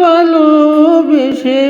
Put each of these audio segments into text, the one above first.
ভালোবেসে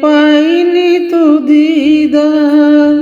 পাইনি তো দিদার।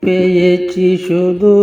পেয়েছি শুধু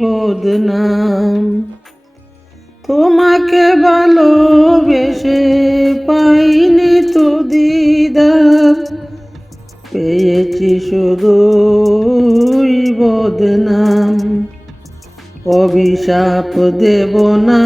বদনাম। তোমাকে ভালোবেসে পাইনি তো দিদার। পেয়েছি শুধু বদনাম। অভিশাপ দেব না,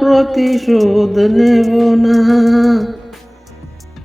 প্রতিশোধ নেব না।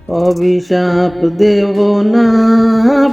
অভিশাপ দেব না,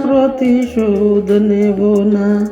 প্রতিশোধ নেব না।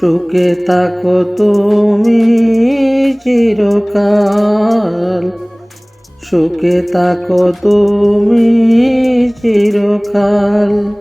সুখে থাকো তুমি চিরকাল। সুখে থাকো তুমি চিরকাল।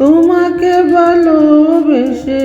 তোমাকে ভালোবেসে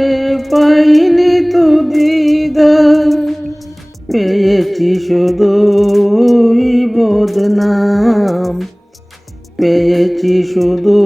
পাইনি তো দিদার। পেয়েছি শুধু বদনাম। পেয়েছি শুধু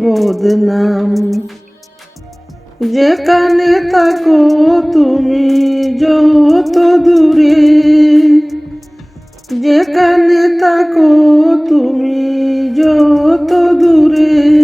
বদনাম। যেখানে থাকো তুমি যত দূরে। যেখানে থাকো তুমি যত দূরে।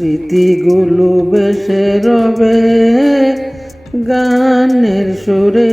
স্মৃতিগুলো বেসে রবে, গানের সুরে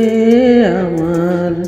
আমার,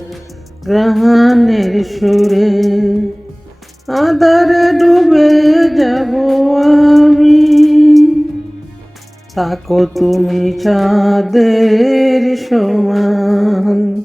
গ্রহাণের সুরে। আধারে ডুবে যাব আমি। তাকো তুমি চাঁদের সমান।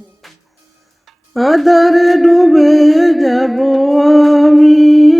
আধারে ডুবে যাব আমি।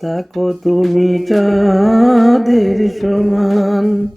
তাকো তুমি চাঁদের সমান।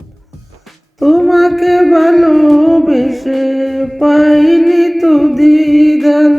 তোমাকে ভালোবেসে পাইনি তো দিদান।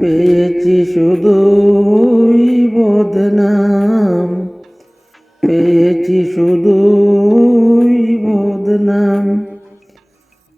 পেয়েছি শুধু বদনাম। পেয়েছি শুধু বদনাম।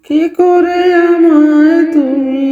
কি করে আমায় তুমি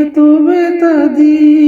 এত বেতা দিলে?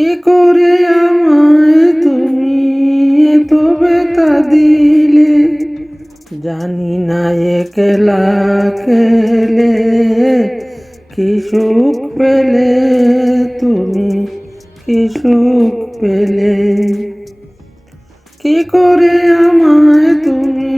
কি করে আমায় তুমি এত বেতা দিলে। জানি না একলা খেলে কি সুখ পেলে তুমি, কি সুখ পেলে। কি করে আমায় তুমি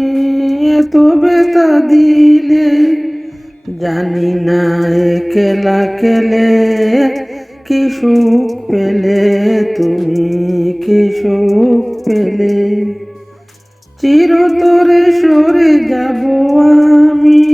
এত বেতা দিলে? জানি না একলা কেলে কি সুখ পেলে তুমি কি সুখ পেলে? চিরতরে সরে যাব আমি।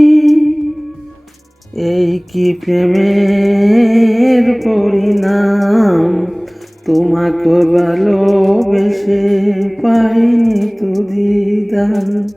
এই কি প্রেমের পরিণাম? তোমাকে ভালোবেসে পাইনি তো দিদান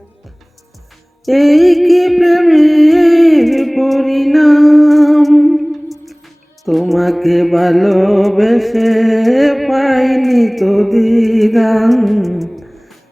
এই কি প্রেমের পরিণাম? তোমাকে ভালোবেসে পাইনি তো দিদান।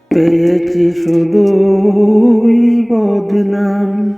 পেয়েছি শুধু বদনাম।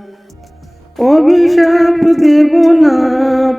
অভিশাপ দেব না,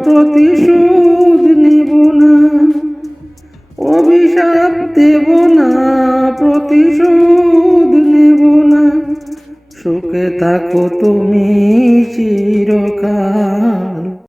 প্রতিশোধ নেব না। অভিশাপ দেব না, প্রতিশোধ নেব না। সুখে থাকো তুমি